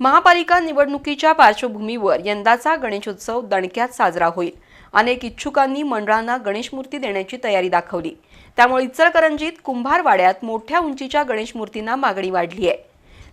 महापालिका निवडणुकीच्या पार्श्वभूमीवर यंदाचा गणेशोत्सव दणक्यात साजरा होईल. अनेक इच्छुकांनी मंडळांना गणेश मूर्ती देण्याची तयारी दाखवली. त्यामुळे इचलकरंजीत कुंभारवाड्यात मोठ्या उंचीच्या गणेशमूर्तींना मागणी वाढली आहे.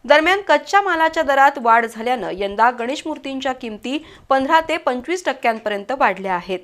दरम्यान कच्च्या मालाच्या दरात वाढ झाल्यानं यंदा गणेश मूर्तींच्या किमती पंधरा ते पंचवीस टक्क्यांपर्यंत वाढल्या आहेत.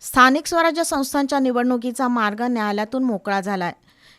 स्थानिक स्वराज्य संस्थांच्या निवडणुकीचा मार्ग न्यायालयातून मोकळा झालाय.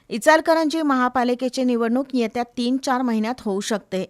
इचलकरंजी महापालिकेची निवडणूक येत्या तीन चार महिन्यात होऊ शकते.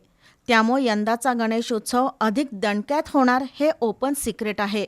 त्यामुळे यंदाचा गणेशोत्सव अधिक दणक्यात होणार हे ओपन सिक्रेट आहे.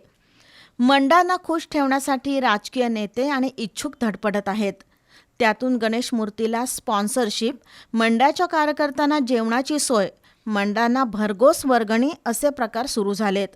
मंडळांना खुश ठेवण्यासाठी राजकीय नेते आणि इच्छुक धडपडत आहेत. त्यातून गणेश मूर्तीला स्पॉन्सरशिप मंडळाच्या कार्यकर्त्यांना जेवणाची सोय मंडळांना भरघोस वर्गणी असे प्रकार सुरू झालेत.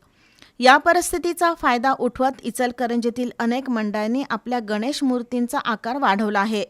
या परिस्थितीचा फायदा उठवत इचलकरंजीतील अनेक मंडळांनी आपल्या गणेश मूर्तींचा आकार वाढवला आहे.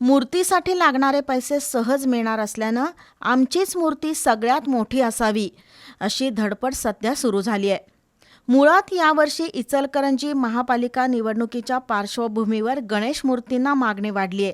मूर्तीसाठी लागणारे पैसे सहज मिळणार असल्यानं आमचीच मूर्ती सगळ्यात मोठी असावी अशी धडपड सध्या सुरू झाली आहे. मुळात यावर्षी इचलकरंजी महापालिका निवडणुकीच्या पार्श्वभूमीवर गणेश मूर्तींना मागणी वाढली आहे.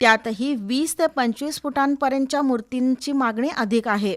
त्यातही वीस ते पंचवीस फुटांपर्यंतच्या मूर्तींची मागणी अधिक आहे.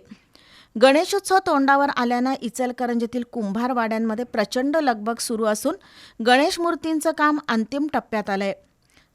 गणेशोत्सव तोंडावर आल्यानं इचलकरंजीतील कुंभारवाड्यांमध्ये प्रचंड लगबग सुरू असून गणेश मूर्तींचं काम अंतिम टप्प्यात आलं आहे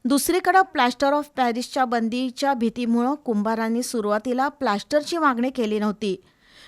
दुसरीकडं प्लॅस्टर ऑफ पॅरिसच्या बंदीच्या भीतीमुळं कुंभारांनी सुरुवातीला प्लास्टरची मागणी केली नव्हती.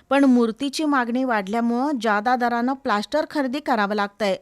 पण मूर्तीची मागणी वाढल्यामुळं जादा दरानं प्लास्टर खरेदी करावं लागतंय.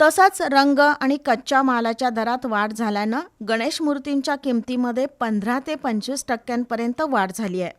तसंच रंग आणि कच्च्या मालाच्या दरात वाढ झाल्यानं गणेश मूर्तींच्या किमतीमध्ये पंधरा ते पंचवीस टक्क्यांपर्यंत वाढ झाली आहे